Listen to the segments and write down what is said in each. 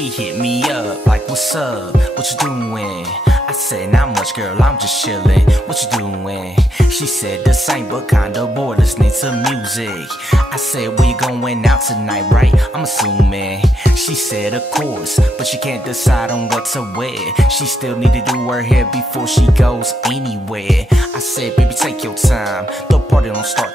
hit me up like, what's up? What you doing? I said, not much, girl, I'm just chillin'. What you doing? She said, the same, but kinda bored, listening to music. I said, you going out tonight, right? I'm assuming. She said, of course, but she can't decide on what to wear. She still need to do her hair before she goes anywhere. I said, baby, take your time. The party don't start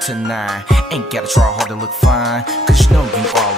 tonight. Ain't gotta try hard to look fine, cause you know you are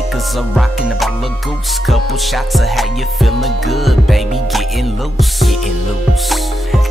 liquors, a rockin' about a goose. Couple shots of how you feeling good, baby. Getting loose, getting loose.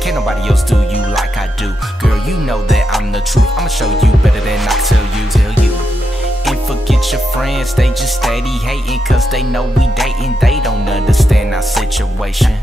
Can't nobody else do you like I do. Girl, you know that I'm the truth. I'ma show you better than I tell you. Tell you. And forget your friends, they just steady hating. Cause they know we dating. They don't understand our situation.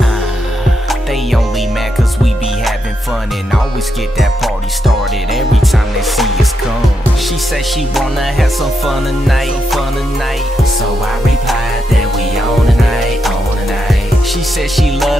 They only mad cause we be having fun and always get that party started every time they see us come. She said she wanna have some fun tonight, fun tonight.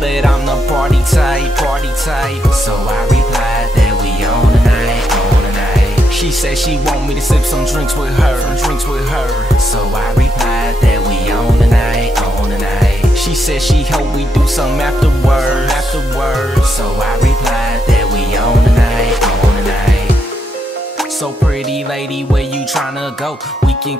She it, I'm the party type, party type. So I replied that we on tonight, on tonight. She said she want me to sip some drinks with her, some drinks with her. So I replied that we on tonight, on tonight. She said she hope we do some afterwards, afterwards. So I replied that we on tonight, on tonight. So pretty lady, where you tryna go? We can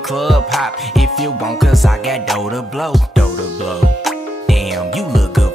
club hop if you want, cause I got dough to blow, dough to blow. Damn, you look good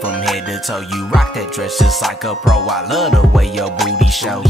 head to toe. You rock that dress just like a pro. I love the way your booty show.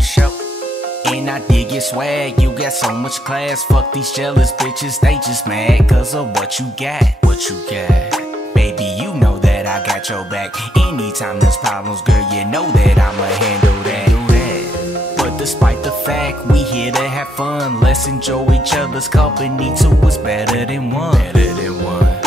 And I dig your swag, you got so much class. Fuck these jealous bitches, they just mad cause of what you got. What you got? Baby, you know that I got your back. Anytime there's problems, girl, you know that I'ma handle that. But despite the fact we here to have fun, let's enjoy each other's company. Two is better than one. Better than one.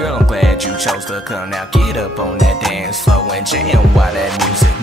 Girl, I'm glad you chose to come now. Get up on that dance floor and jam while that music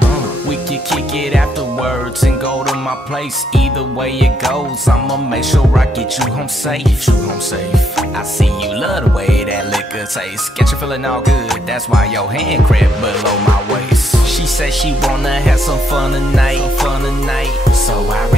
bump. We can kick it afterwards and go to my place. Either way it goes, I'ma make sure I get you home safe. Get you home safe. I see you love the way that liquor tastes. Get you feeling all good, that's why your hand crept below my waist. She said she wanna have some fun tonight, fun tonight. So I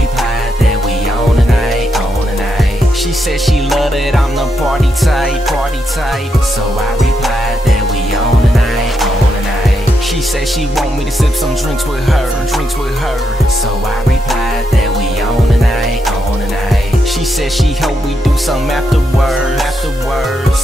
said she loved it, I'm the party type, party type. So I replied that we on tonight, on tonight. She said she want me to sip some drinks with her, some drinks with her. So I replied that we on tonight, on tonight. She said she hope we do some afterwards, afterwards.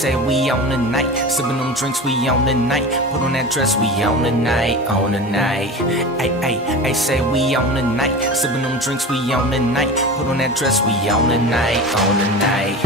Say we on tonight. Sippin' them drinks, we on tonight. Put on that dress, we on tonight, on tonight. Ay, ay, ay, say we on tonight. Sippin' them drinks, we on tonight. Put on that dress, we on tonight, on tonight.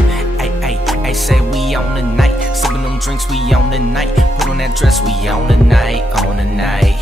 Ay, ay, ay, say we on tonight. Sippin' them drinks, we on tonight. Put on that dress, we on tonight, on tonight. Ay,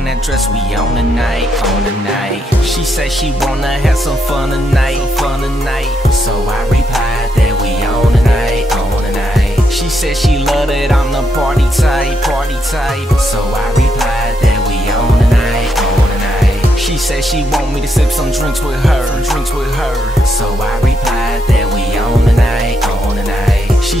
dress, we on tonight, on tonight. She said she wanna have some fun tonight, fun tonight. So I replied that we on tonight, on tonight. She said she loved it, I'm the party type, party type. So I replied that we on tonight, on tonight. She said she want me to sip some drinks with her, some drinks with her. So I replied that we on tonight, on tonight. She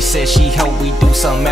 said she hope we do some